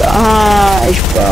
gosh, bro.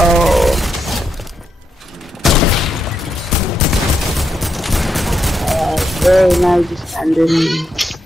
Uh, very nice standing. It.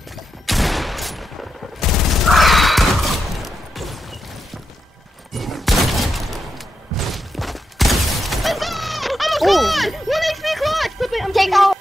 Take out.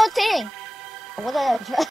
Oh, thing. What the?